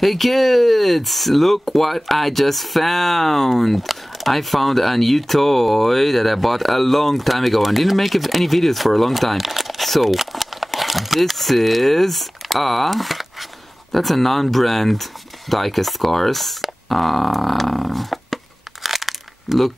Hey kids, look what I just found. I found a new toy that I bought a long time ago and didn't make any videos for a long time. So, this is a, that's a non-brand diecast cars. Uh, look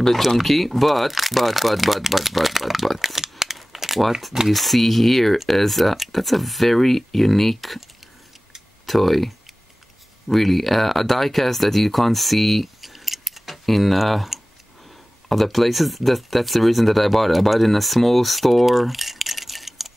a bit junky, but, but, but, but, but, but, but, but. What do you see here is, a, that's a very unique toy. Really, uh, a diecast that you can't see in uh, other places. That that's the reason that I bought it. I bought it in a small store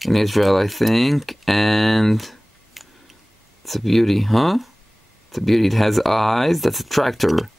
in Israel, I think, and it's a beauty, huh? It's a beauty. It has eyes. That's a tractor,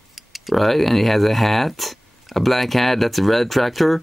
right? And it has a hat, a black hat. That's a red tractor,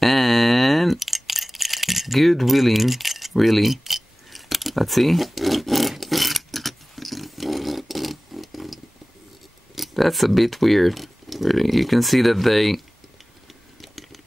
and good wheeling, really. Let's see. That's a bit weird. Really, you can see that they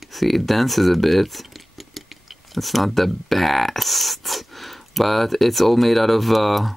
see it dances a bit. It's not the best, but it's all made out of uh,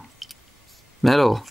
metal,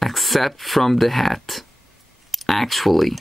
except from the hat. Actually.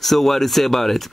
So what do you say about it?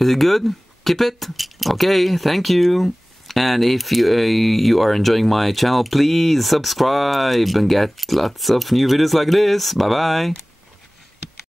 Is it good? Keep it? Okay, thank you. And if you, uh, you are enjoying my channel, please subscribe and get lots of new videos like this. Bye bye.